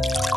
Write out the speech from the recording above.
you